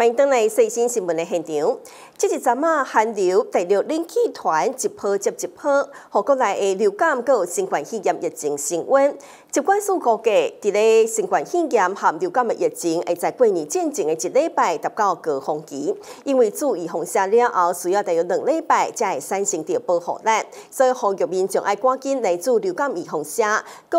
欢迎登来最新新闻的现场。这一阵啊，寒流第六冷气团一波接一波，和国内的流感和新冠肺炎疫情升温。疾管署估计，伫咧新冠肺炎和流感的疫情会在过年前前的一礼拜达到高峰期，因为注意防下了后，需要大约两礼拜才会产生到保护力，所以呼吁民众爱赶紧来做流感预防针，搁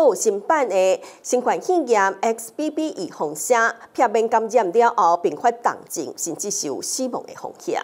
有新版的新冠肺炎 XBB 预防针，避免感染了后并发重症，甚至是有死亡的风险。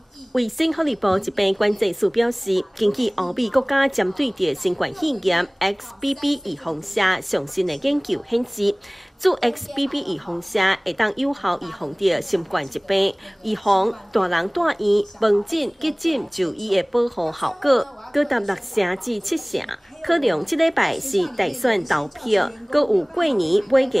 卫生福利部疾病管制署表示，根据欧美国家针对的新冠肺炎 XBB 预防针上新的研究显示，做 XBB 预防针会当有效预防着新冠疾病，预防大人大院、门诊、急诊就医的保护效果高达六成至七成。可能这礼拜是大选投票，阁有过年买价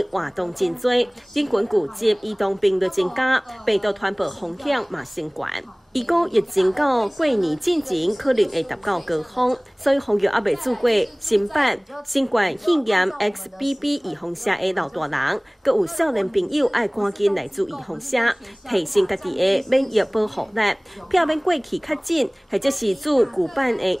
活动真多，人群聚集、移动频率增加，病毒传播风险嘛升悬。如果疫情到过年之前可能会达到高峰，所以呼吁还未做过新版新冠肺炎 XBB 预防针的老大人，搁有少年朋友爱赶紧来做预防针，提升家己的免疫保护力，避免过去确诊或者是做旧版的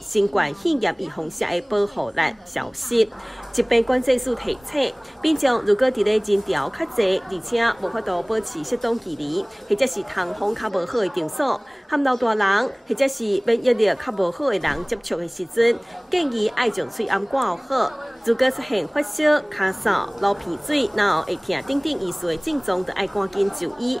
新冠肺炎预防针的保护力消失。疾病管制署提醒，并将如果伫咧人潮较济，而且无法度保持适当距离，或者是通风较无好的场所，和老大人或者是免疫力较无好的人接触的时阵，建议爱将嘴暗挂好。如果出现发烧、咳嗽、流鼻水，然后会痛等等意思的症状，就爱赶紧就医，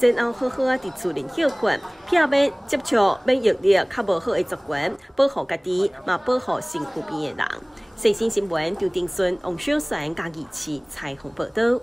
然后好好啊伫厝里休困，避免接触免疫力较无好的族群，保护家己，嘛保护身躯边的人。最新新闻，刘定顺、王小山加一起彩虹报道。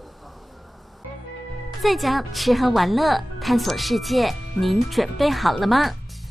在家吃喝玩乐，探索世界，您准备好了吗？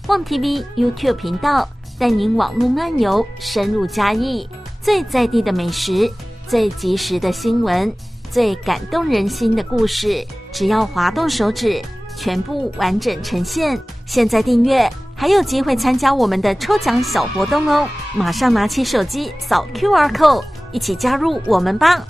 旺 TV YouTube 频道带您网络漫游，深入嘉义，最在地的美食，最及时的新闻，最感动人心的故事，只要滑动手指，全部完整呈现。现在订阅。还有机会参加我们的抽奖小活动哦！马上拿起手机扫 QR code，一起加入我们吧！